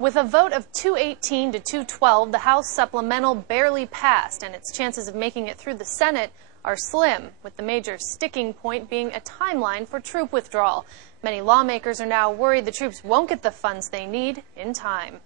With a vote of 218 to 212, the House supplemental barely passed, and its chances of making it through the Senate are slim, with the major sticking point being a timeline for troop withdrawal. Many lawmakers are now worried the troops won't get the funds they need in time.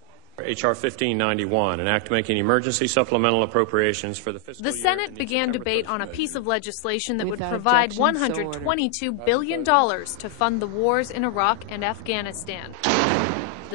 H.R. 1591, an act making emergency supplemental appropriations for the fiscal The Senate ending began debate on a piece of legislation that would Without provide objection, so ordered. $122 billion to fund the wars in Iraq and Afghanistan.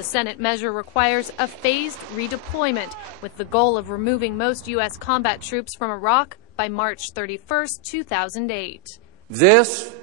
The Senate measure requires a phased redeployment with the goal of removing most U.S. combat troops from Iraq by March 31, 2008. This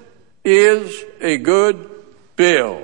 is a good bill.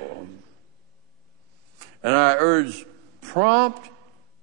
And I urge prompt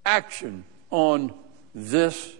action on this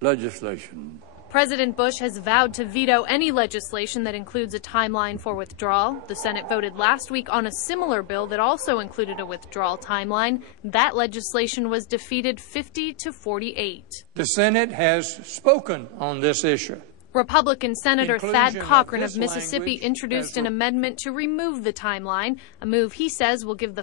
legislation. President Bush has vowed to veto any legislation that includes a timeline for withdrawal. The Senate voted last week on a similar bill that also included a withdrawal timeline. That legislation was defeated 50 to 48. The Senate has spoken on this issue. Republican Senator Inclusion Thad Cochran of this Mississippi introduced an amendment to remove the timeline, a move he says will give the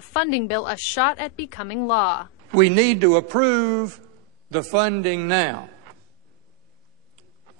funding bill a shot at becoming law. We need to approve the funding now.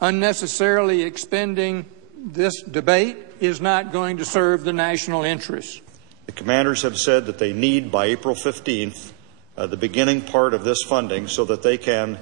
Unnecessarily expending this debate is not going to serve the national interest. The commanders have said that they need by April 15th uh, the beginning part of this funding so that they can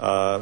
uh,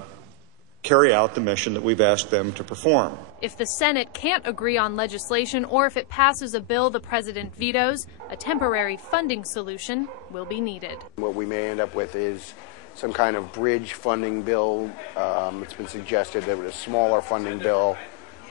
carry out the mission that we've asked them to perform. If the Senate can't agree on legislation or if it passes a bill the president vetoes, a temporary funding solution will be needed. What we may end up with is some kind of bridge funding bill. Um, it's been suggested that a smaller funding bill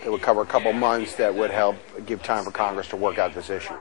that would cover a couple months that would help give time for Congress to work out this issue.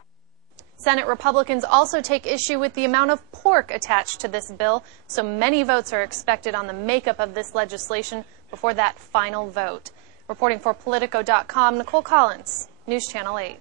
Senate Republicans also take issue with the amount of pork attached to this bill, so many votes are expected on the makeup of this legislation before that final vote. Reporting for Politico.com, Nicole Collins, News Channel 8.